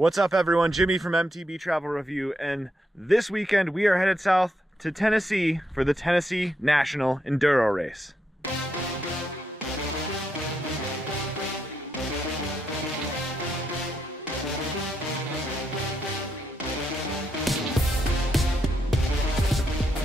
What's up, everyone? Jimmy from MTB Travel Review, and this weekend we are headed south to Tennessee for the Tennessee National Enduro Race.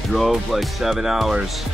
Drove like seven hours.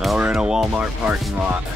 Now we're in a Walmart parking lot.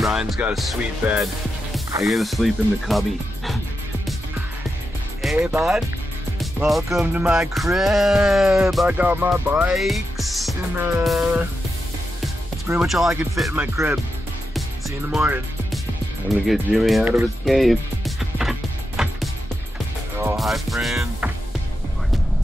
Ryan's got a sweet bed. I get to sleep in the cubby. Hey, bud. Welcome to my crib. I got my bikes and uh, that's pretty much all I can fit in my crib. See you in the morning. I'm gonna get Jimmy out of his cave. Oh, hi, friend.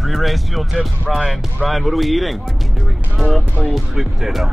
Pre-race fuel tips with Ryan. Ryan, what are we eating? Full, full sweet potato.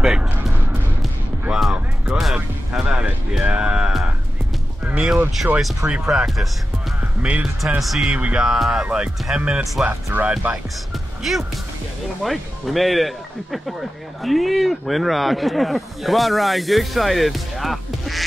Baked. Wow. Go ahead. Have at it. Yeah. Meal of choice pre-practice. Made it to Tennessee. We got like 10 minutes left to ride bikes. You. Mike. We made it. You. Windrock. Come on, Ryan. Get excited. Yeah.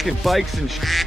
Get bikes and sh.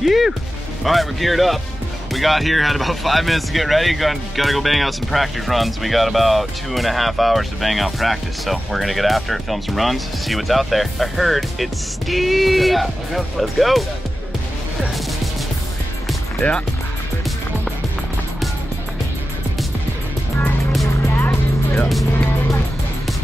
You. All right, we're geared up. We got here, had about five minutes to get ready. Got, got to go bang out some practice runs. We got about two and a half hours to bang out practice. So we're gonna get after it, film some runs, see what's out there. I heard it's steep. Let's go. Yeah.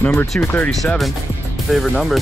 Number 237, favorite number.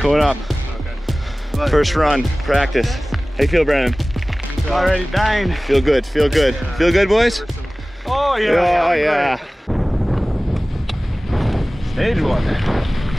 Going up. First run, practice. How you feel, Brandon? Already dying. Feel good, feel good. Feel good, boys? Oh yeah. Oh, yeah. Stage one.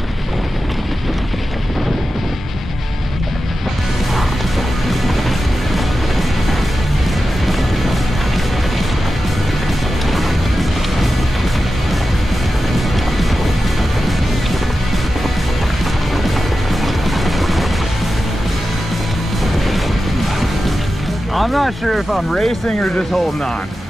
I'm not sure if I'm racing or just holding on.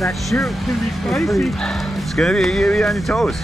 That chute's gonna be spicy. It's gonna be, you be on your toes.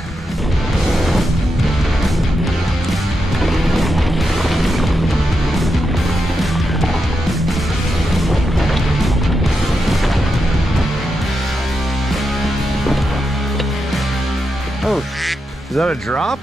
Oh, is that a drop?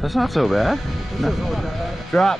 That's not so bad. No. Drop.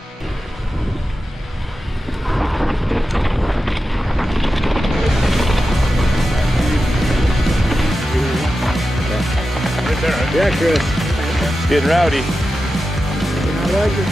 Yeah, Chris. It's getting rowdy. I like it.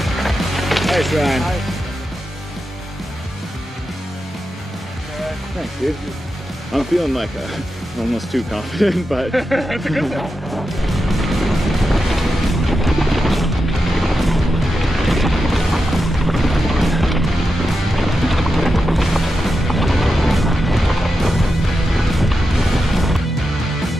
Nice, Ryan. Thanks, dude. I'm feeling like a, almost too confident, but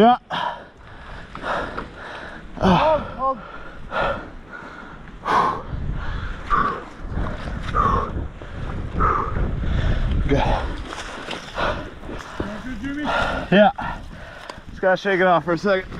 yeah. Hold. Good. Yeah. Just gotta shake it off for a second.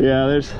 Yeah, there's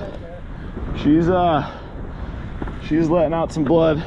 she's uh she's letting out some blood.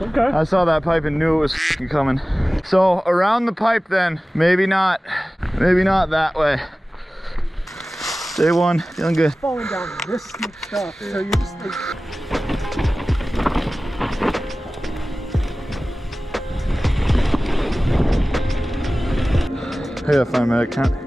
Okay. I saw that pipe and knew it was coming. So around the pipe then, maybe not, maybe not that way. Day one, feeling good. Falling down this steep stuff. So you just like, Hey, I find medic tent.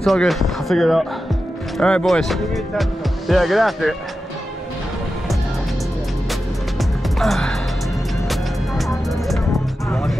It's all good. I'll figure it out. All right, boys. Yeah, get after it.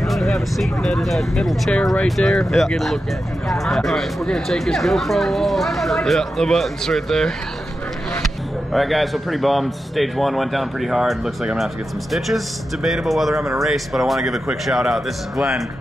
Gonna have a seat in that, that middle chair right there. Yeah. Get a look at it. All right, we're gonna take his GoPro off. Yeah, the button's right there. All right, guys, so pretty bummed. Stage one went down pretty hard. Looks like I'm gonna have to get some stitches. Debatable whether I'm gonna race, but I wanna give a quick shout out. This is Glenn,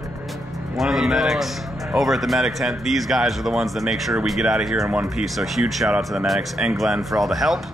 one of the medics over at the medic tent. These guys are the ones that make sure we get out of here in one piece. So huge shout out to the medics and Glenn for all the help.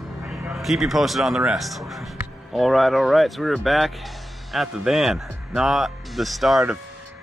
Keep you posted on the rest. All right, all right, so we were back at the van. Not the start of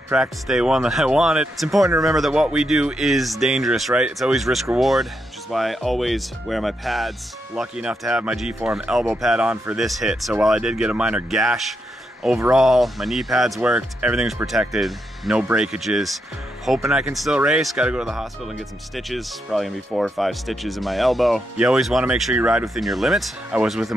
practice day one that I wanted. It's important to remember that what we do is dangerous, right? It's always risk reward, which is why I always wear my pads. Lucky enough to have my G-Form elbow pad on for this hit. So while I did get a minor gash, overall, my knee pads worked, everything was protected, no breakages. Hoping I can still race. Got to go to the hospital and get some stitches. Probably gonna be four or five stitches in my elbow. You always want to make sure you ride within your limits. I was within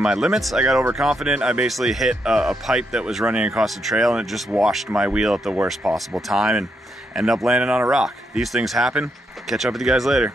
my limits. I got overconfident. I basically hit a, a pipe that was running across the trail and it just washed my wheel at the worst possible time and ended up landing on a rock. These things happen. Catch up with you guys later.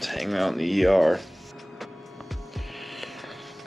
Hanging out in the ER.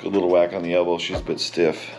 Good little whack on the elbow. She's a bit stiff.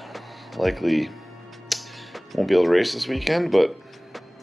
Likely won't be able to race this weekend, but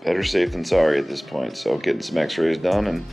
better safe than sorry at this point. So getting some x-rays done and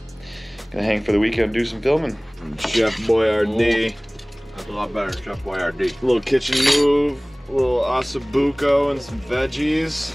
gonna hang for the weekend do some filming. Chef Boyardee. Oh. That's a lot better, Chef Boyardee. little kitchen move, a little osso buco and some veggies.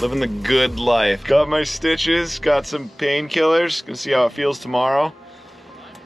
Living the good life. Got my stitches, got some painkillers. Gonna see how it feels tomorrow.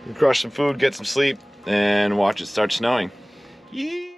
Gonna crush some food, get some sleep, and watch it start snowing. Yeah.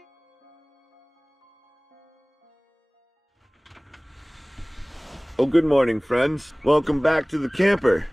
Oh, good morning, friends. Welcome back to the camper.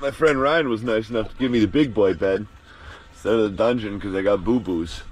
My friend Ryan was nice enough to give me the big boy bed instead of the dungeon because I got boo-boos.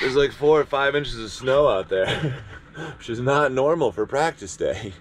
There's like four or five inches of snow out there, which is not normal for practice day.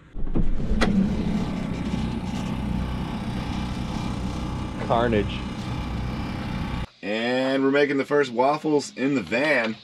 Carnage. And we're making the first waffles in the van.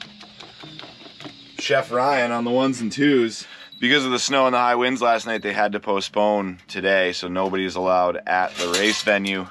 Chef Ryan on the ones and twos. Because of the snow and the high winds last night, they had to postpone today, so nobody's allowed at the race venue.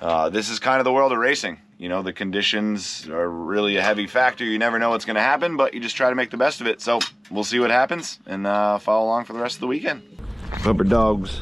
Uh, this is kind of the world of racing. You know, the conditions are really a heavy factor. You never know what's going to happen, but you just try to make the best of it. So we'll see what happens and uh, follow along for the rest of the weekend. Pupper dogs.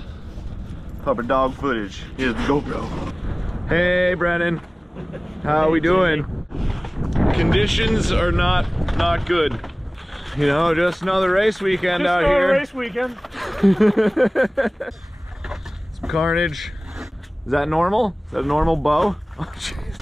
Pupper dog footage. Here's the GoPro. Hey, Brennan. How are we doing? Conditions are not not good. You know, just another race weekend out here. race weekend. Some carnage. Is that normal? Is that a normal bow? Oh, jeez.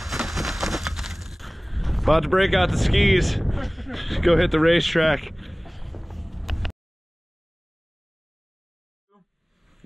About to break out the skis. Go hit the racetrack.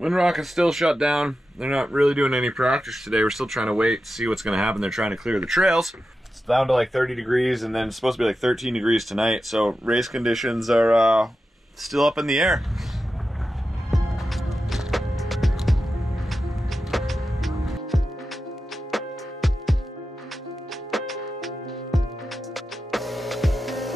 Windrock is still shut down. They're not really doing any practice today. We're still trying to wait, see what's going to happen. They're trying to clear the trails. It's down to like 30 degrees and then it's supposed to be like 13 degrees tonight. So race conditions are uh, still up in the air.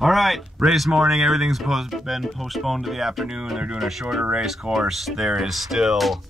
All right, race morning. Everything's post been postponed to the afternoon. They're doing a shorter race course. There is still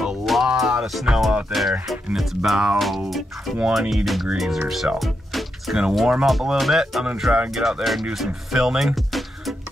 a lot of snow out there, and it's about 20 degrees or so. It's gonna warm up a little bit. I'm gonna try and get out there and do some filming,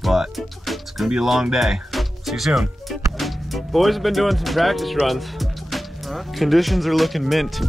but it's gonna be a long day. See you soon. Boys have been doing some practice runs. Conditions are looking mint.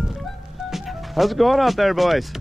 How's it going out there, boys?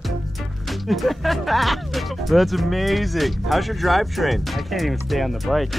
That's amazing. How's your drivetrain? I can't even stay on the bike.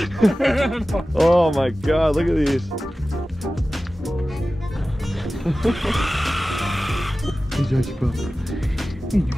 Oh my god, look at these. Good.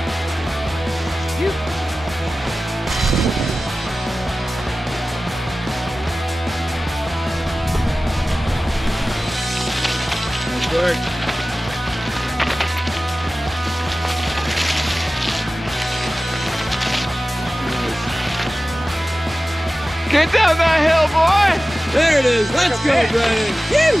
Get down that hill, boy! There it is. Let's go, buddy. Brian. Woo!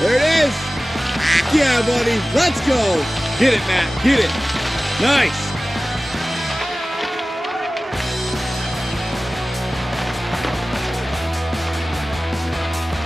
There it is. Yeah, buddy. Let's go. Get it, Matt. Get it. Nice.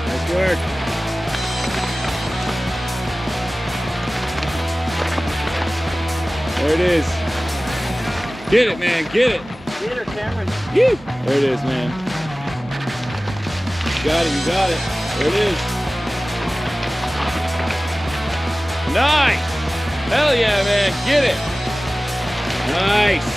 Nice work. There it is. Get it, man. Get it. Cameron. There it is, man. You got it. You got it. There it is. Nice. Hell yeah, man. Get it. Nice.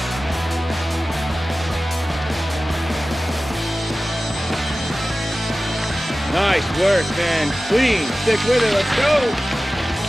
Nice work, man. Clean. Stick with it. Let's go.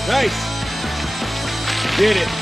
Nice. Get it.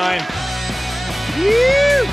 Good. Woo!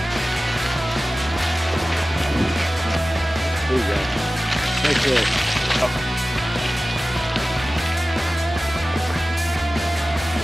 There you go. Nice work.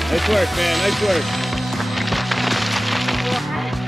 Nice work, man. Nice work.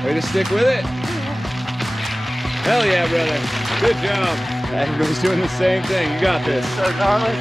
Way to stick with it. Hell yeah, brother. Good job. Everybody's doing the same thing. You got this. So, darling.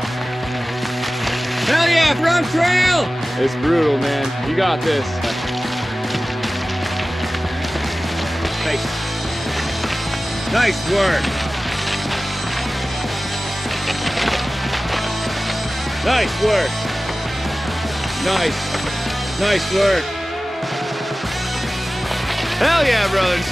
Hell yeah, front trail! It's brutal, man. You got this. Nice work. Nice work. Nice. Nice work. Hell yeah, brothers.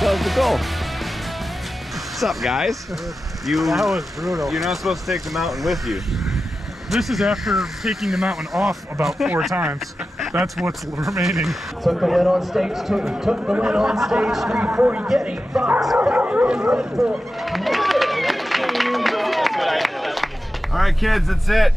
That was the goal. What's up, guys? You, That was brutal. you're not supposed to take the mountain with you. This is after taking the mountain off about four times. That's what's remaining. Took the win on stage two. Took the win on stage three. Forty Getty, Fox, and Red Bull. All right, kids, that's it.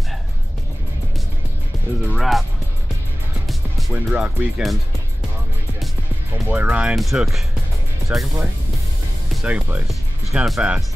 This is a wrap. Windrock weekend. Long weekend. Homeboy Ryan took second place? Second place. He's kind of fast.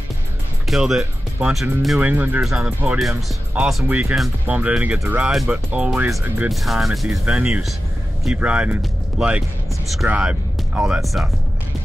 Killed it. Bunch of New Englanders on the podiums. Awesome weekend. Bummed I didn't get to ride, but always a good time at these venues. Keep riding, like, subscribe, all that stuff.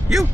You!